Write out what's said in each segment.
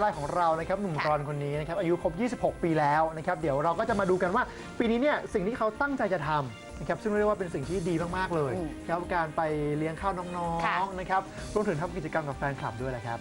ไลน์ของเรานะครับหนุ่มค่ะรอนคนนี้นะครับอายุครบ 26 ปีแล้วนะครับเดี๋ยวเราก็จะมาดูกันว่า ปีนี้เนี่ยสิ่งที่เขาตั้งใจจะทำนะครับซึ่งเรียกว่าเป็นสิ่งที่ดีมากๆเลยอืมครับการไปเลี้ยงข้าวน้องค่ะๆนะครับรวมถึงทำกิจกรรมกับแฟนคลับด้วยแหละครับ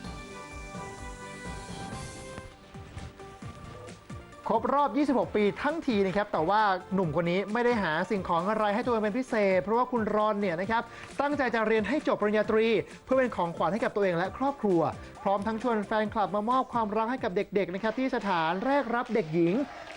ครบรอบ 26 ปีทั้งทีนะครับ แต่ว่าหนุ่มคนนี้ไม่ได้หาสิ่งของอะไรให้ตัวเองเป็นพิเศษ เพราะว่าคุณรอนเนี่ยนะครับ ตั้งใจจะเรียนให้จบปริญญาตรี เพื่อเป็นของขวัญให้กับตัวเองและครอบครัว พร้อมทั้งชวนแฟนคลับมามอบความรักให้กับเด็กๆนะครับที่สถานแรกรับเด็กหญิง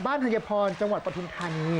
บ้านธัญพร จังหวัดปทุมธานี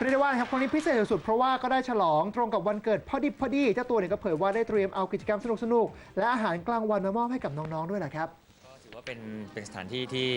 เรียกได้ว่าครับครั้งนี้พิเศษสุดๆเพราะว่าก็ได้ฉลองตรงกับวันเกิดพอดิบพอดีเจ้าตัวเนี่ยก็เผยว่าได้เตรียมเอากิจกรรมสนุกๆและอาหารกลางวันมามอบให้กับน้องๆด้วยแหละครับก็ถือว่าเป็นเป็นสถานที่ที่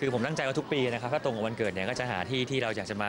คือผมตั้งใจว่าทุกปีนะครับถ้าตรงกับวันเกิดเนี่ยก็จะหาที่ที่เราอยากจะมา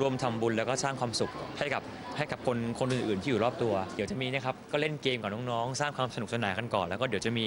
ร่วมทำบุญแล้วก็สร้างความสุขให้กับให้กับคนคนอื่นๆที่อยู่รอบตัว เดี๋ยวจะมีนะครับก็เล่นเกมกับน้องๆ สร้างความสนุกสนานกันก่อนแล้วก็เดี๋ยวจะมี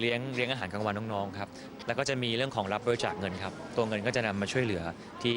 เลี้ยงเลี้ยงอาหารกลางวันน้องๆครับแล้วก็จะมีเรื่องของรับบริจาคเงินครับตัวเงินก็จะนำมาช่วยเหลือที่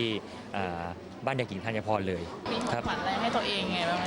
อ่าบ้านเด็กหญิงธัญพรเลยมีขอครังบขวัญอะไรให้ตัวเองไงบ้างไหม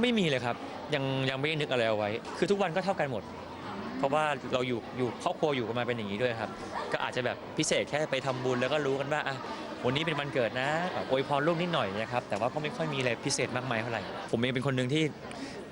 ไม่มีเลยครับ ยังยังไม่ได้นึกอะไรเอาไว้ คือทุกวันก็เท่ากันหมดเพ ราะว่าเราอยู่อยู่ครอบครัวอยู่กันมาเป็นอย่างนี้ด้วยครับ ก็อาจจะแบบพิเศษแค่ไปทำบุญแล้วก็รู้กันว่าอะวันนี้เป็นวันเกิดนะอวยพรลูกนิดหน่อยนะครับ แต่ว่าก็ไม่ค่อยมีอะไรพิเศษมากมายเท่าไหร่ ผมเองเป็นคนหนึ่งที่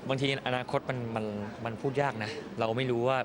บางทีอนาคตมันมันมันพูดยากนะ เราไม่รู้ว่า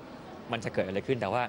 มันจะเกิดอะไรขึ้น แต่ว่า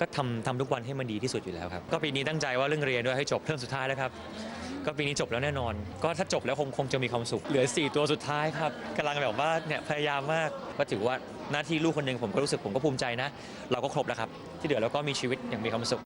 ก็ทำทำทุกวันให้มันดีที่สุดอยู่แล้วครับ ก็ปีนี้ตั้งใจว่าเรื่องเรียนด้วยให้จบเทอมสุดท้ายแล้วครับ ก็ปีนี้จบแล้วแน่นอน ก็ถ้าจบแล้วคงคงจะมีความสุข เหลือ 4 ตัวสุดท้ายครับกำลังแบบว่าเนี่ยพยายามมากก็ถือว่าหน้าที่ลูกคนหนึ่งผมก็รู้สึกผมก็ภูมิใจนะ เราก็ครบแล้วครับ ที่เหลือเราก็มีชีวิตอย่างมีความสุข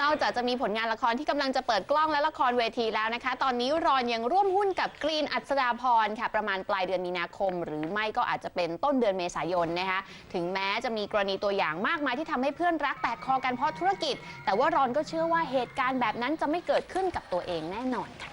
นอกจากจะมีผลงานละครที่กำลังจะเปิดกล้องและละครเวทีแล้วนะคะ ตอนนี้รอนยังร่วมหุ้นกับกรีนอัศดาพรค่ะ ประมาณปลายเดือนมีนาคม หรือไม่ก็อาจจะเป็นต้นเดือนเมษายนนะคะ ถึงแม้จะมีกรณีตัวอย่างมากมายที่ทำให้เพื่อนรักแตกคอกันเพราะธุรกิจ แต่ว่ารอนก็เชื่อว่าเหตุการณ์แบบนั้นจะไม่เกิดขึ้นกับตัวเองแน่นอนค่ะ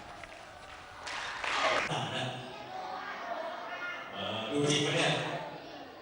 ดูจริงไหมเนี่ย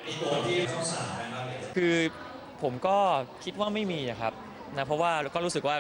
ไอ้ตัวที่เข้าสารนะครับคือผมก็คิดว่าไม่มีอะครับ นะเพราะว่าก็รู้สึกว่า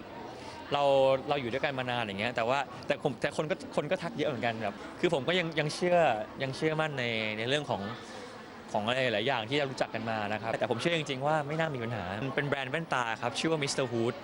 เราเราอยู่ด้วยกันมานานอย่างเงี้ยแต่ว่าแต่ผมแต่คนก็คนก็ทักเยอะเหมือนกันแบบคือผมก็ยังยังเชื่อยังเชื่อมั่นในในเรื่องของของอะไรหลายอย่างที่เรารู้จักกันมานะครับแต่ผมเชื่อจริงๆว่าไม่น่ามีปัญหามันเป็นแบรนด์แว่นตาครับชื่อว่ามิสเตอร์ฮูด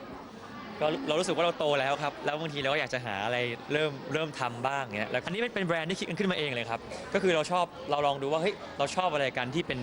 ก็เรารู้สึกว่าเราโตแล้วครับ แล้วบางทีเราก็อยากจะหาอะไรเริ่มเริ่มทำบ้างเงี้ยแล้วอันนี้เป็นแบรนด์ที่คิดขึ้นมาเองเลยครับ ก็คือเราชอบเราลองดูว่าเฮ้ยเราชอบอะไรกันที่เป็น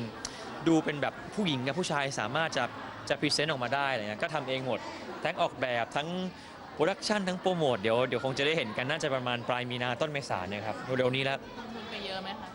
ดูเป็นแบบผู้หญิงกับผู้ชายสามารถจะจะพรีเซนต์ออกมาได้อะไรเงี้ยก็ทำเองหมด ทั้งออกแบบทั้งโปรดักชันทั้งโปรโมทเดี๋ยวเดี๋ยวคงจะได้เห็นกันน่าจะประมาณปลายมีนาต้นเมษายนเนี่ยครับเร็วๆนี้แล้ว ลงทุนไปเยอะไหมคะ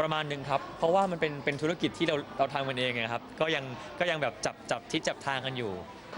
ประมาณหนึ่งครับ เพราะว่ามันเป็นเป็นธุรกิจที่เราเราทำมันเองไงครับ ก็ยังก็ยังแบบจับจับทิศจับทางกันอยู่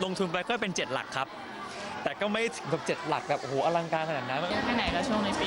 ลงทุนไปก็เป็น 7 หลักครับ แต่ก็ไม่ถึงกับเจ็ดหลักแบบโอ้โหอลังการขนาดนั้นเยอะแค่ไหนแล้วช่วงในปี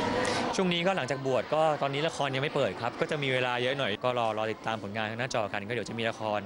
ช่วงนี้ก็หลังจากบวชก็ตอนนี้ละครยังไม่เปิดครับ ก็จะมีเวลาเยอะหน่อยก็รอรอติดตามผลงานทางหน้าจอกัน ก็เดี๋ยวจะมีละคร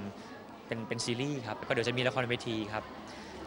เป็นเป็นซีรีส์ครับก็เดี๋ยวจะมีละครเวทีครับ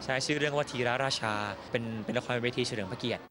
ใช้ชื่อเรื่องว่าทีระราชา เป็นเป็นละครเวทีเฉลิมพระเกียรติ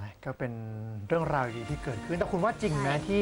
นะก็เป็นเรื่องราวดีๆที่เกิดขึ้น แต่คุณว่าจริงไหมที่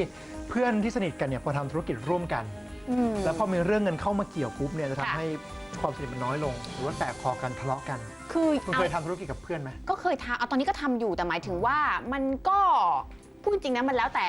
เพื่อนที่สนิทกันเนี่ยพอทำธุรกิจร่วมกัน อืม แล้วพอมีเรื่องเงินเข้ามาเกี่ยวปุ๊บเนี่ยจะค่ะทำให้ความสนิทมันน้อยลง หรือว่าแตกคอกันทะเลาะกัน คือคุณเคยทำธุรกิจกับเพื่อนไหม ก็เคยทำเอาตอนนี้ก็ทำอยู่แต่หมายถึงว่ามันก็พูดจริงนะมันแล้วแต่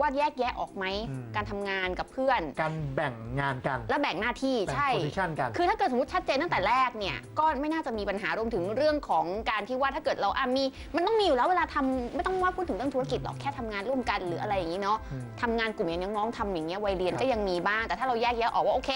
ว่าแยกแยะออกไหมอืม การทำงานกับเพื่อน การแบ่งงานกันและแบ่งหน้าที่แบ่งใช่ โพซิชันกัน คือถ้าเกิดสมมติชัดเจนตั้งแต่แรกเนี่ยก็ไม่น่าจะมีปัญหารวมถึงเรื่องของการที่ว่าถ้าเกิดเราอะมี มันต้องมีอยู่แล้วเวลาทำไม่ต้องว่าพูดถึงเรื่องธุรกิจหรอกแค่ทำงานร่วมกันหรืออะไรอย่างนี้เนาะอืม ทำงานกลุ่มอย่างน้องๆทำอย่างเงี้ยวัยเรียนครับก็ยังมีบ้าง แต่ถ้าเราแยกแยะออกว่าโอเค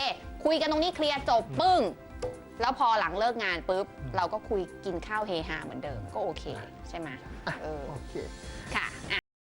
คุยกันตรงนี้เคลียร์จบปึ้ง แล้วพอหลังเลิกงานปุ๊บ เราก็คุยกินข้าวเฮฮาเหมือนเดิมก็โอเค ใช่ไหมเออ โอเคค่ะ